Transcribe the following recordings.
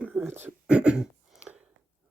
Evet.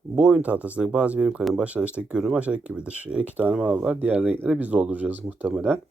Bu oyun tahtasındaki bazı verim karenin başlangıçtaki görünümü aşağıdaki gibidir. Yani iki tane mavi var. Diğer renkleri biz dolduracağız muhtemelen.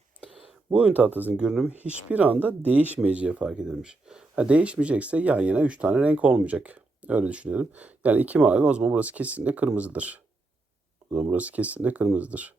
Bu oyun tahtasının görünümü hiçbir anda değişmeyeceği fark edilmiş. Ha, değişmeyecekse yan yana 3 tane renk olmayacak. Öyle düşünelim. Yani iki mavi o zaman burası kesinlikle kırmızıdır. O zaman burası kesinlikle kırmızıdır.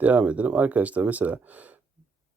Devam edelim. Arkadaşlar mesela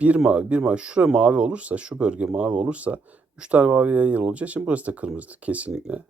bir mavi, bir mavi. Şura mavi olursa, şu bölge mavi olursa 3 tane mavi yan yana olacağı için burası da kırmızıdır kesinlikle.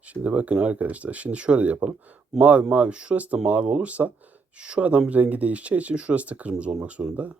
Şimdi bakın arkadaşlar. Şimdi şöyle yapalım. Mavi mavi şurası da mavi olursa şu adamın rengi değişeceği için şurası da kırmızı olmak zorunda.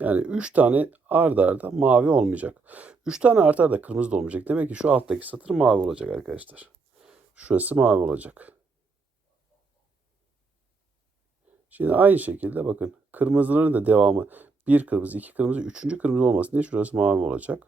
Yani 3 tane ard arda mavi olmayacak. 3 tane art arda kırmızı da olmayacak. Demek ki şu alttaki satır mavi olacak arkadaşlar. Şurası mavi olacak. Şimdi aynı şekilde bakın kırmızıların da devamı bir kırmızı, iki kırmızı, üçüncü kırmızı olmasın diye şurası mavi olacak.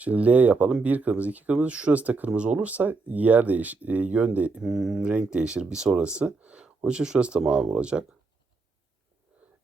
Şimdi L yapalım. Bir kırmızı, iki kırmızı. Şurası da kırmızı olursa yer değiş, e, yön de, hmm, renk değişir bir sonrası. Onun için şurası da mavi olacak.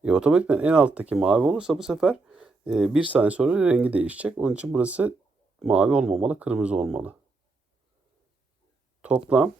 E, otomatikman en alttaki mavi olursa bu sefer e, bir saniye sonra rengi değişecek. Onun için burası mavi olmamalı, kırmızı olmalı. Toplam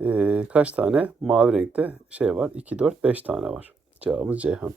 e, kaç tane mavi renkte şey var? 2, 4, 5 tane var. Cevabımız Ceyhan.